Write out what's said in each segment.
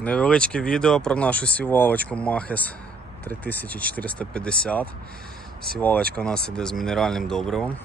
Невеличке відео про нашу сівалочку Machis 3450. Сівалочка у нас іде з мінеральним добривом.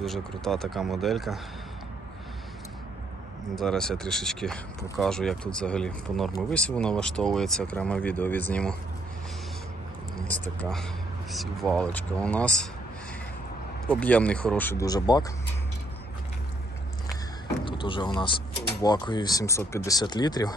Дуже крута така моделька. Зараз я трішечки покажу, як тут взагалі по нормі висіву налаштовується, окреме відео відзніму. Ось така сівалочка у нас. Об'ємний хороший дуже бак. Тут уже у нас в бакові 750 літрів.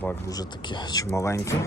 Бак дуже такий чималенький.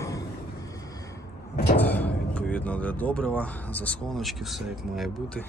Відповідно для добрива, заслоночки, все як має бути.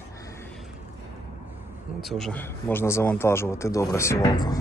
Ну, це вже можна завантажувати добре сівалку.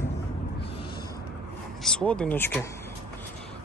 Сходиночки,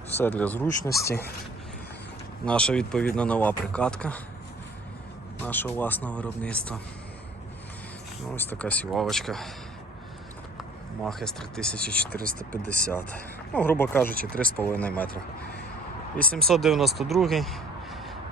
все для зручності. Наша відповідно нова прикатка нашого власного виробництва. Ну, ось така сівалочка. Махес 3450. Ну, грубо кажучи, 3,5 метра. 892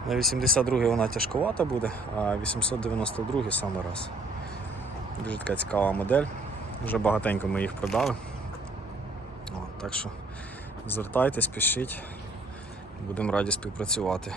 на 82 вона тяжковата буде, а 892 саме раз. Дуже така цікава модель. Вже багатенько ми їх продали. О, так що звертайтесь, пишіть, будемо раді співпрацювати.